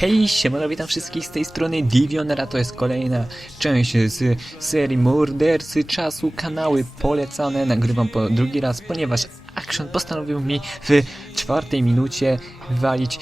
Hej, siemano, witam wszystkich z tej strony Divionera, to jest kolejna część z serii Mordercy Czasu, kanały polecane, nagrywam po drugi raz, ponieważ Action postanowił mi w czwartej minucie walić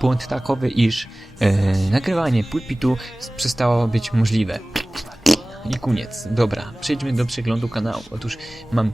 błąd takowy, iż e, nagrywanie pulpitu przestało być możliwe. I koniec. Dobra, przejdźmy do przeglądu kanału. Otóż mam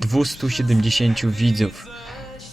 270 widzów.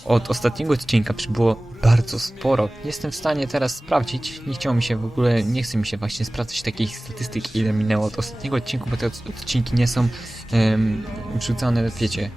Od ostatniego odcinka przybyło bardzo sporo. Nie jestem w stanie teraz sprawdzić. Nie chciało mi się w ogóle, nie chce mi się właśnie sprawdzać takich statystyk, ile minęło od ostatniego odcinku, bo te od- odcinki nie są em, wrzucane, wiecie,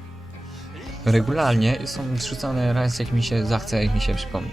regularnie. Są wrzucane raz jak mi się zachce, jak mi się przypomni.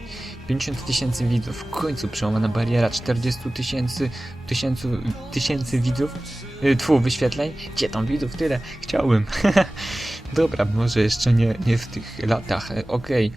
50 tysięcy widzów, w końcu przełamana bariera 40 tysięcy tysięcy, tysięcy widzów, yy, tfu, wyświetleń. Gdzie tam widzów? Tyle. Chciałbym. Dobra, może jeszcze nie, nie w tych latach. E, Okej.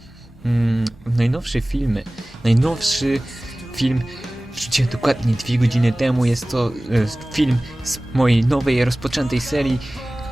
Mm, najnowsze filmy. Najnowszy film wrzuciłem dokładnie dwie godziny temu. Jest to e, film z mojej nowej, rozpoczętej serii,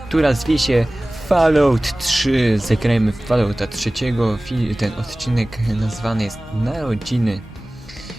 która zwie się Fallout 3. Zagrajmy w Fallouta trzeciego. Fi- Ten odcinek nazwany jest Narodziny.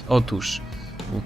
Otóż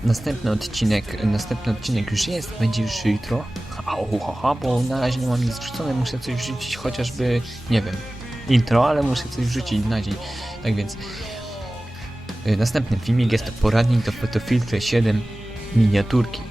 następny odcinek, następny odcinek już jest, będzie już jutro. Au, ha, ha, bo na razie nie mam nic wrzucone, muszę coś wrzucić, chociażby, nie wiem, intro, ale muszę coś wrzucić na dzień. Tak więc, y, następny filmik jest to poradnik do Photofiltre 7 miniaturki.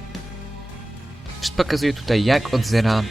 Pokazuję tutaj jak od zera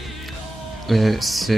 y, z,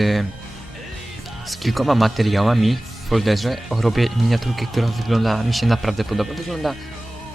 z kilkoma materiałami w folderze robię miniaturkę, która wygląda, mi się naprawdę podoba. Wygląda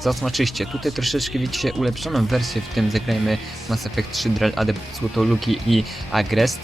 zasmaczyście. Tutaj troszeczkę widzicie ulepszoną wersję, w tym zagrajmy Mass Effect 3 Drell Adept Złotoluki i Agrest.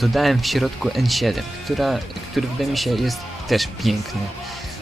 Dodałem w środku N7, która, który wydaje mi się jest też piękny.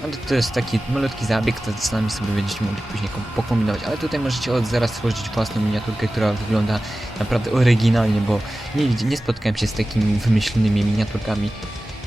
Ale to jest taki malutki zabieg, to sami sobie będziecie mogli później kom- pokombinować. Ale tutaj możecie od zera stworzyć własną miniaturkę, która wygląda naprawdę oryginalnie, bo nie, nie spotkałem się z takimi wymyślonymi miniaturkami.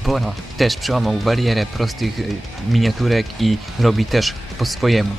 Bora też przełamał barierę prostych y, miniaturek i robi też po swojemu.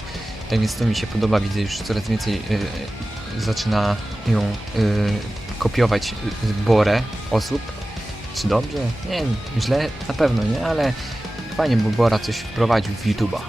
Tak więc to mi się podoba, widzę już coraz więcej y, zaczyna ją y, kopiować y, Borę osób. Czy dobrze? Nie wiem, źle na pewno, nie? Ale fajnie, bo Bora coś wprowadził w YouTube'a.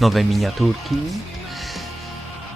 Nowe miniaturki.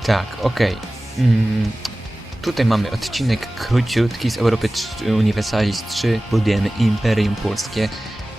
Tak, okej. Mm, tutaj mamy odcinek króciutki z Europy 3, Universalis 3. Budujemy Imperium Polskie,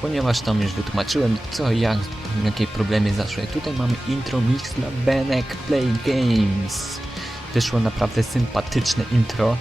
ponieważ tam już wytłumaczyłem co jak, jakie problemy zaszły. Tutaj mamy intro mix dla Benek Play Games. Wyszło naprawdę sympatyczne intro.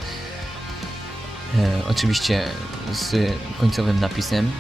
E, oczywiście z końcowym napisem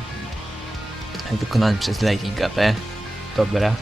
wykonany przez Lighting AP. Dobra.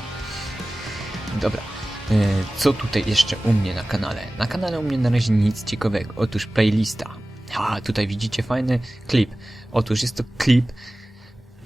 Dobra. E, Co tutaj jeszcze u mnie na kanale? Na kanale u mnie na razie nic ciekawego. Otóż playlista. A, tutaj widzicie fajny klip. Otóż jest to klip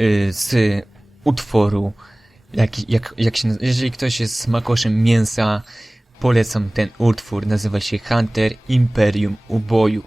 y, z utworu. Jak, jak, jak się, jeżeli ktoś jest smakoszem mięsa, polecam ten utwór. Nazywa się Hunter Imperium Uboju.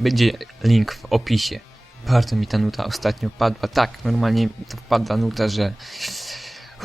Będzie link w opisie. Bardzo mi ta nuta ostatnio padła. Tak, normalnie to wpadła nuta, że...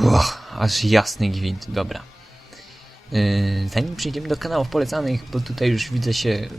Uch, aż jasny gwint. Dobra. Yy, zanim przejdziemy do kanałów polecanych, bo tutaj już widzę się yy,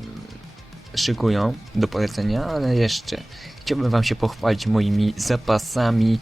szykują do polecenia, ale jeszcze chciałbym wam się pochwalić moimi zapasami,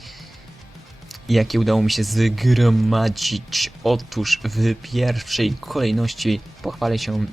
jakie udało mi się zgromadzić. Otóż w pierwszej kolejności pochwalę się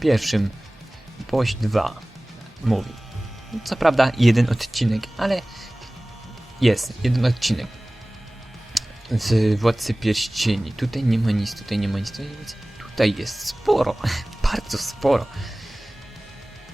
pierwszym Boś 2 mówi. Co prawda jeden odcinek, ale jest jeden odcinek z Władcy Pierścieni. Tutaj nie ma nic, tutaj nie ma nic, tutaj nic. Tutaj jest sporo, bardzo sporo.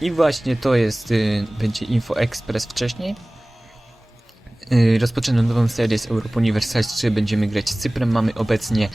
I właśnie to jest, y, będzie Info Express wcześniej. Y, rozpoczynamy nową serię z Europa Universalis 3, będziemy grać z Cyprem. Mamy obecnie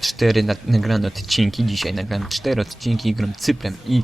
cztery na, nagrane odcinki, dzisiaj nagramy cztery odcinki, gram Cyprem i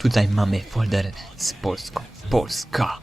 tutaj mamy folder z Polską. Polska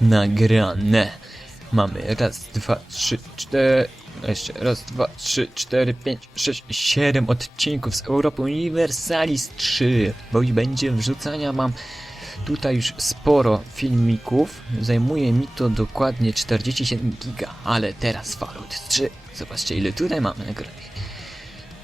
nagrane. Mamy raz, dwa, trzy, cztery, jeszcze raz, dwa, trzy, cztery, pięć, sześć, siedem odcinków z Europy Universalis 3, bo i będzie wrzucania mam tutaj już sporo filmików, zajmuje mi to dokładnie 47 giga, ale teraz Fallout 3, zobaczcie ile tutaj mamy nagranych.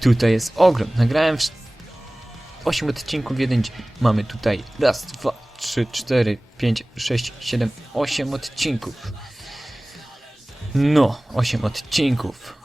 Tutaj jest ogrom, nagrałem 8 odcinków w jeden dzień. Mamy tutaj raz, dwa, trzy, cztery, pięć, sześć, siedem, osiem odcinków. No, 8 odcinków.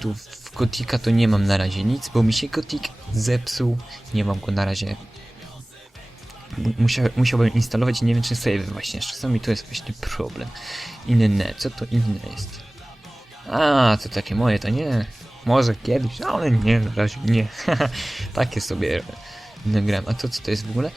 Tu w Gotika to nie mam na razie nic, bo mi się Gotik zepsuł. Nie mam go na razie. Mu- Musia, musiałbym instalować nie wiem czy save właśnie. Czasami to jest właśnie problem. Inne, co to inne jest? A, to takie moje, to nie. Może kiedyś, ale nie, na razie nie. takie sobie nagram. A to co to jest w ogóle?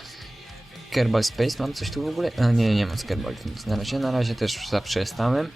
Kerbal Space, mam coś tu w ogóle? A nie, nie mam Kerbal nic na razie. Na razie też zaprzestałem.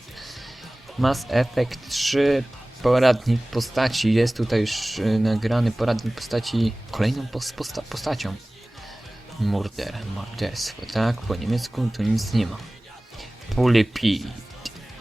Mass Effect 3 poradnik postaci. Jest tutaj już y, nagrany poradnik postaci kolejną pos posta postacią. Murder, morderstwo, tak? Po niemiecku tu nic nie ma. Polypid.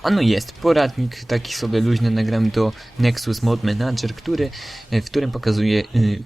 A no jest, poradnik taki sobie luźny nagram do Nexus Mod Manager, który, y, w którym pokazuje y,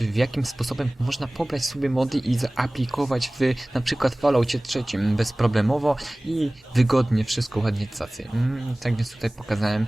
w- jakim sposobem można pobrać sobie mody i zaaplikować w na przykład Falloutie trzecim bezproblemowo i wygodnie wszystko ładnie cacy. Mm, tak więc tutaj pokazałem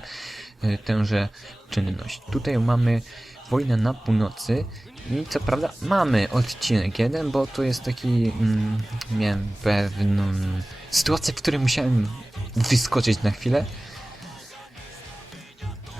y, tęże czynność. Tutaj mamy wojnę na północy i co prawda mamy odcinek jeden, bo to jest taki mm, miałem pewną sytuację, w której musiałem wyskoczyć na chwilę.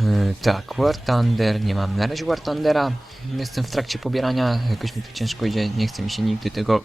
Yy, tak, War Thunder, nie mam na razie War Thundera, jestem w trakcie pobierania, jakoś mi to ciężko idzie, nie chce mi się nigdy tego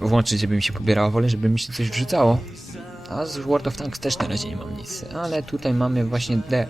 włączyć, żeby mi się pobierało, wolę, żeby mi się coś wrzucało. A z World of Tanks też na razie nie mam nic, ale tutaj mamy właśnie de,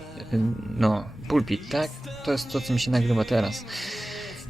no, pulpit, tak? To jest to, co mi się nagrywa teraz.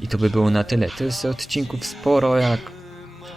I to by było na tyle. To jest odcinków sporo, jak,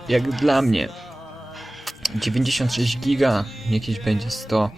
jak dla mnie. 96 giga, jakieś będzie 100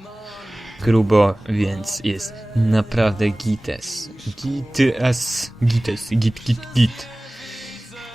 grubo, więc jest naprawdę gites. Gites, gites, git, git, git.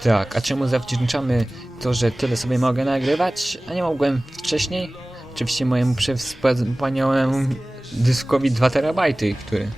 Tak, a czemu zawdzięczamy to, że tyle sobie mogę nagrywać, a nie mogłem wcześniej? Oczywiście mojemu przewspaniałemu dyskowi 2 terabajty, który,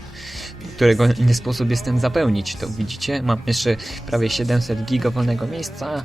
którego nie sposób jestem zapełnić. To widzicie, mam jeszcze prawie 700 giga wolnego miejsca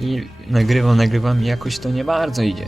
i nagrywam, nagrywam i jakoś to nie bardzo idzie.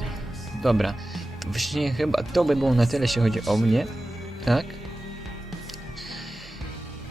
Dobra, właśnie chyba to by było na tyle, jeśli chodzi o mnie, tak?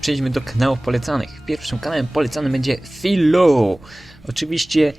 Przejdźmy do kanałów polecanych. Pierwszym kanałem polecanym będzie Philo. Oczywiście,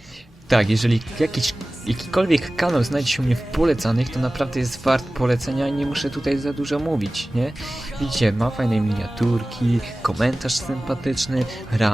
tak, jeżeli jakiś, jakikolwiek kanał znajdzie się u mnie w polecanych, to naprawdę jest wart polecenia i nie muszę tutaj za dużo mówić, nie? Widzicie, ma fajne miniaturki, komentarz sympatyczny,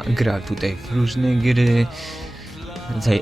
gra, tutaj w różne gry,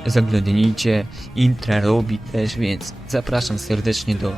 zaglądnijcie, intra robi też, więc zapraszam serdecznie do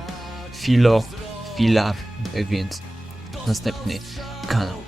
Filo, Fila, więc następny kanał.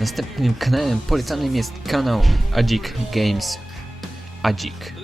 Następnym kanałem polecanym jest kanał Adzik Games. Adzik.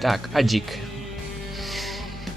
Tak, Adzik.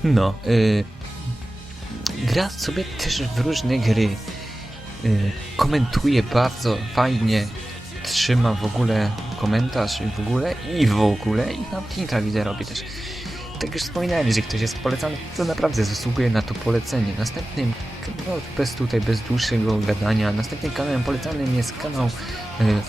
No, y, gra sobie też w różne gry. Y, komentuje bardzo fajnie, trzyma w ogóle komentarz i w ogóle i w ogóle i na Tinta widzę robi też. Tak już wspominałem, jeżeli ktoś jest polecany, to naprawdę zasługuje na to polecenie. Następnym, no bez tutaj, bez dłuższego gadania, następnym kanałem polecanym jest kanał y,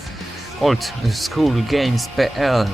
Old School Games.pl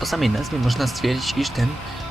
Po samej nazwie można stwierdzić, iż ten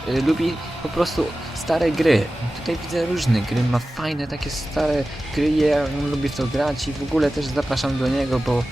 y, lubi po prostu stare gry. Tutaj widzę różne gry, ma fajne takie stare gry, ja lubię to grać i w ogóle też zapraszam do niego, bo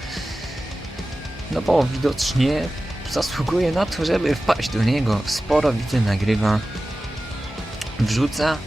no bo widocznie zasługuje na to, żeby wpaść do niego. Sporo widzę nagrywa, wrzuca.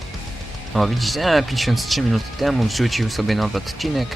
O widzicie, e, 53 minuty temu wrzucił sobie nowy odcinek.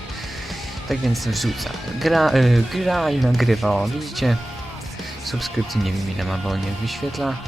Tak więc wrzuca. Gra, y, gra i nagrywa, o widzicie. Subskrypcji nie wiem ile ma, bo nie wyświetla.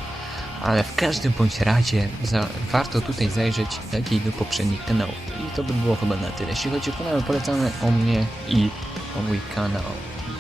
Ale w każdym bądź razie za, warto tutaj zajrzeć jak do poprzednich kanałów. I to by było chyba na tyle. Jeśli chodzi o kanały polecane o mnie i o mój kanał.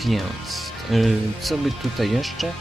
Więc yy, co by tutaj jeszcze?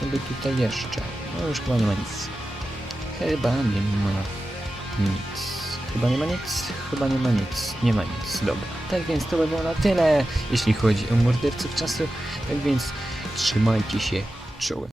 Co by tutaj jeszcze? No już chyba nie ma nic. Chyba nie ma nic. Chyba nie ma nic? Chyba nie ma nic. Nie ma nic. Dobra. Tak więc to by było na tyle, jeśli chodzi o morderców czasu. Tak więc trzymajcie się czołem.